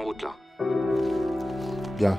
En route là. Bien.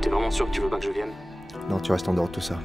T'es vraiment sûr que tu veux pas que je vienne? Non, tu restes en dehors de tout ça.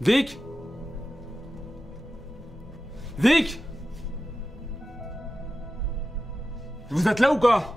Vic! Vic! Vous êtes là ou quoi?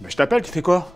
Bah je t'appelle, tu fais quoi?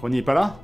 Ronnie est pas là?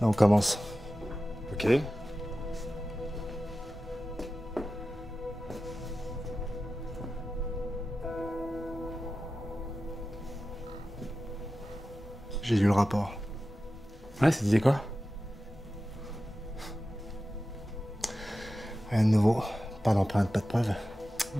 Là, on commence. Ok. J'ai lu le rapport. Ouais, ça disait quoi? Rien de nouveau. Pas d'empreinte, pas de preuve.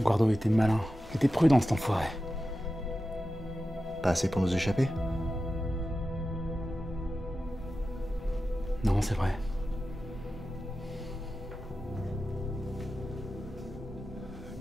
Guardo était malin. Il était prudent cet enfoiré. Pas assez pour nous échapper? Non, c'est vrai.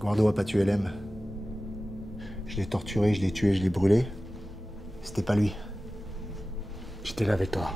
Guardo a pas tué Lem. Je l'ai torturé, je l'ai tué, je l'ai brûlé. C'était pas lui. J'étais là avec toi.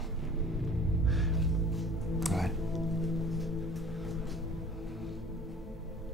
Ouais.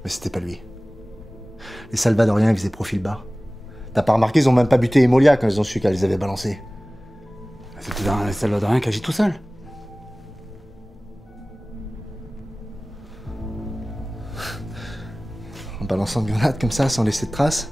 Mais c'était pas lui. Les Salvadoriens, ils faisaient profil bas. T'as pas remarqué, ils ont même pas buté Emolia quand ils ont su qu'elle les avait balancés. C'était un Salvadorien qui agit tout seul. En balançant de grenades comme ça, sans laisser de traces.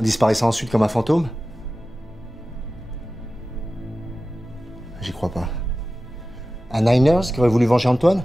En disparaissant ensuite comme un fantôme. Un Niners qui aurait voulu venger Antoine?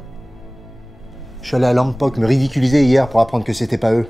Je suis allé à Longpok me ridiculiser hier pour apprendre que c'était pas eux.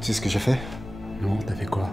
Tu sais ce que j'ai fait? Non, t'as fait quoi?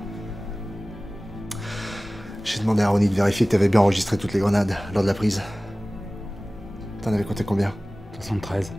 J'ai demandé à Ronnie de vérifier que t'avais bien enregistré toutes les grenades lors de la prise. T'en avais compté combien? 73.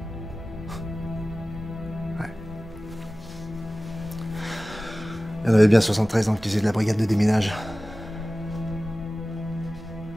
Il y en avait bien 73 dans le casier de la brigade de déminage.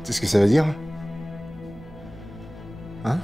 Tu sais ce que ça veut dire Hein?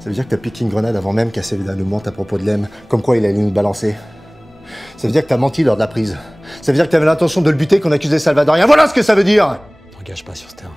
Ça veut dire que t'as piqué une grenade avant même qu'Assevida nous mente à propos de Lem, comme quoi il allait nous balancer. Ça veut dire que t'as menti lors de la prise. Ça veut dire que t'avais l'intention de le buter, qu'on accusait Salvadorien. Voilà ce que ça veut dire T'engages pas sur ce terrain.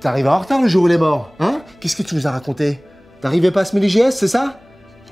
T'arrives en retard le jour où il est mort, hein? Qu'est-ce que tu nous as raconté? T'arrivais pas à semer les GS, c'est ça?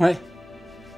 Ouais.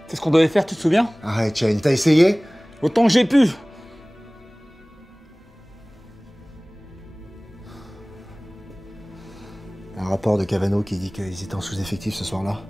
C'est ce qu'on devait faire, tu te souviens Arrête, Shane, t'as essayé Autant que j'ai pu Un rapport de Cavano qui dit qu'ils étaient en sous-effectif ce soir-là.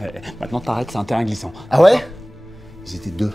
Eh, Maintenant t'arrêtes, c'est un terrain glissant. Ah ouais Ils étaient deux.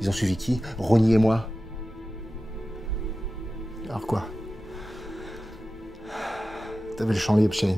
Ils ont suivi qui? Ronnie et moi. Alors quoi? T'avais le champ libre, Shane.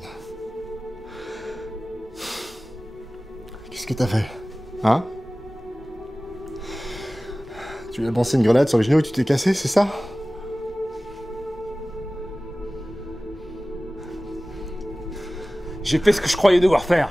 Qu'est-ce que t'as fait? Hein Tu lui as lancé une grenade sur le genou et tu t'es cassé, c'est ça J'ai fait ce que je croyais devoir faire.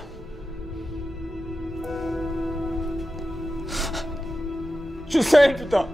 Je sais, putain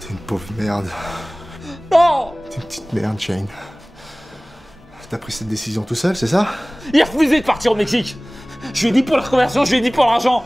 T'es une pauvre merde. Non T'es une petite merde, Shane. T'as pris cette décision tout seul, c'est ça Il a refusé de partir au Mexique Je lui ai dit pour la reconversion, je lui ai dit pour l'argent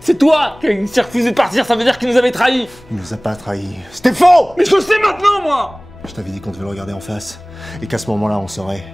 C'est toi qui s'est refusé de partir, ça veut dire qu'il nous avait trahis Il nous a pas trahis. C'était faux Mais je le sais maintenant, moi Je t'avais dit qu'on devait le regarder en face. Et qu'à ce moment-là, on saurait.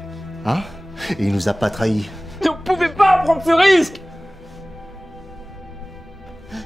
Hein Et il nous a pas trahis. Mais on pouvait pas prendre ce risque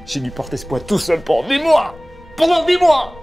J'ai dû porter ce poids tout seul pendant des mois Pendant des mois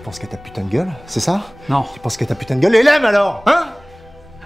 Tu penses qu'à ta putain de gueule C'est ça? Non, Tu penses qu'à ta putain de gueule Et l'aime alors Hein?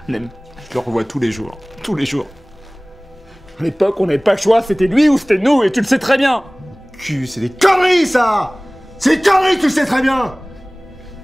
Lem, je le revois tous les jours. Tous les jours. À l'époque, on n'avait pas le choix, c'était lui ou c'était nous, et tu le sais très bien cul, c'est des conneries ça C'est des conneries, tu le sais très bien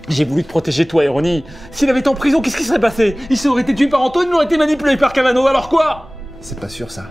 J'ai voulu te protéger, toi, Ironie. S'il avait été en prison, qu'est-ce qui serait passé? Il serait été tué par Antoine, il aurait été manipulé par Cavano, alors quoi? C'est pas sûr ça.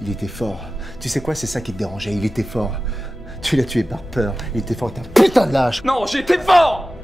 Il était fort. Tu sais quoi, c'est ça qui te dérangeait, il était fort. Tu l'as tué par peur, il était fort, t'es un putain de lâche. Non, j'ai été fort!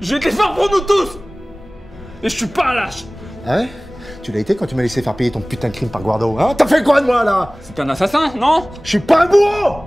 J'ai été fort pour nous tous! Et je suis pas un lâche! Ah ouais? Tu l'as été quand tu m'as laissé faire payer ton putain de crime par Guardo, hein? T'as fait quoi de moi là? C'est un assassin, non? Je suis pas un bourreau!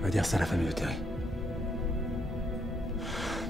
On va dire ça à la famille de Terry.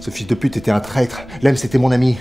Ce fils de pute était un traître. Lem, c'était mon ami.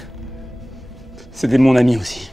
C'était mon ami aussi.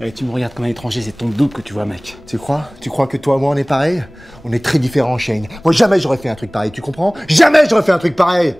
Eh, tu me regardes comme un étranger, c'est ton double que tu vois, mec. Tu crois? Tu crois que toi et moi on est pareil? On est très différents, Shane. Moi jamais j'aurais fait un truc pareil, tu comprends? Jamais j'aurais fait un truc pareil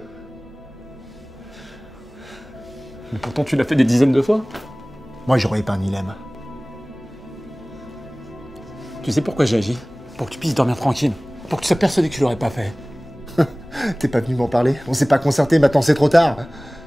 Mais pourtant, tu l'as fait des dizaines de fois. Moi j'aurais épargné Lem. Tu sais pourquoi j'ai agi? Pour que tu puisses dormir tranquille. Pour que tu sois persuadé que tu l'aurais pas fait. T'es pas venu m'en parler On s'est pas concerté, maintenant c'est trop tard.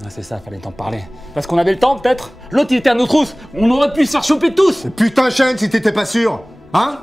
Ah, c'est ça, fallait t'en parler. Parce qu'on avait le temps, peut-être L'autre, il était à nos trousses On aurait pu se faire choper tous Putain Shane, si t'étais pas sûr Hein?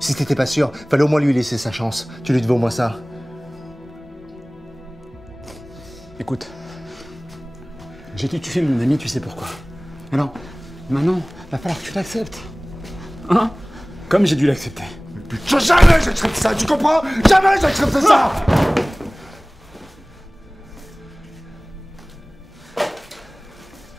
Si t'étais pas sûr, fallait au moins lui laisser sa chance. Tu lui devais au moins ça. Écoute, j'ai dû tuer mon ami, tu sais pourquoi. Alors, maintenant, va falloir que tu l'acceptes. Hein? Comme j'ai dû l'accepter. Putain, jamais j'accepte ça, tu comprends? Jamais j'accepte ça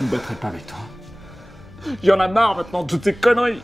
Je me battrai pas avec toi. J'en ai marre maintenant de toutes ces conneries.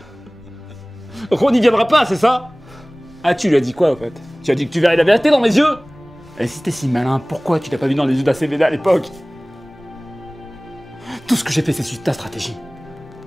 Ron n'y viendra pas, c'est ça? Ah, tu lui as dit quoi, au fait? Tu as dit que tu verrais la vérité dans mes yeux? Et si t'es si malin, pourquoi tu l'as pas vu dans les yeux d'ACVD à l'époque? Tout ce que j'ai fait, c'est suivre ta stratégie.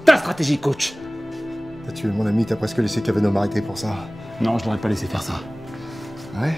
Ta stratégie, coach T'as tué mon ami, t'as presque laissé Cavano m'arrêter pour ça. Non, je l'aurais pas laissé faire ça. Ouais?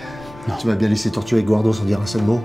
Non. Tu m'as bien laissé torturer Guardo sans dire un seul mot.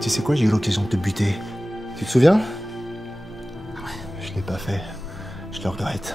Tu sais quoi, j'ai eu l'occasion de te buter. Tu te souviens? Ouais. Je l'ai pas fait. Je le regrette.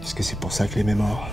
Est-ce que c'est pour ça que Lem est mort?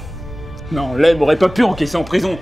Non, Lem aurait pas pu encaisser en prison.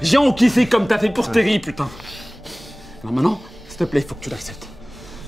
J'ai encaissé comme t'as fait pour Terry, putain. Non, maintenant, s'il te plaît, faut que tu l'acceptes.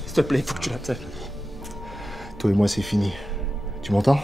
S'il te plaît, faut que tu l'acceptes. Toi et moi, c'est fini. Tu m'entends?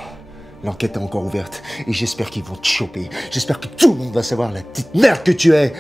L'enquête est encore ouverte et j'espère qu'ils vont te choper. J'espère que tout le monde va savoir la petite merde que tu es.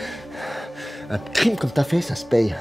Un crime comme t'as fait, ça se paye.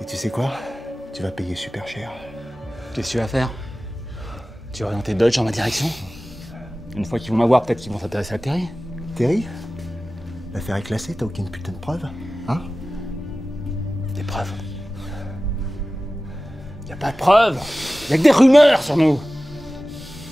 Et tu sais quoi? Tu vas payer super cher. Qu'est-ce que tu vas faire? Tu vas orienter Dodge en ma direction? Une fois qu'ils vont m'avoir, peut-être qu'ils vont s'intéresser à Terry. Terry? L'affaire est classée, t'as aucune putain de preuve Hein? Des preuves? Y a pas de preuves! Y a que des rumeurs sur nous!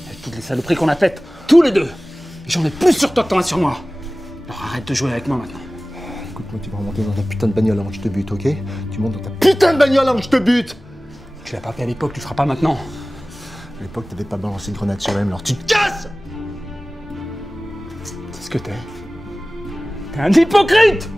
Avec toutes les saloperies qu'on a faites, tous les deux! Et J'en ai plus sur toi que t'en as sur moi! Alors arrête de jouer avec moi maintenant. Écoute-moi, tu vas remonter dans ta putain de bagnole avant que je te bute, ok? Tu montes dans ta putain de bagnole avant que je te bute Tu l'as pas fait à l'époque, tu le feras pas maintenant. À l'époque, t'avais pas balancé une grenade sur Lem, alors tu te casses C'est ce que t'es. T'es un hypocrite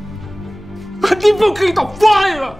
Un hypocrite, enfoiré, là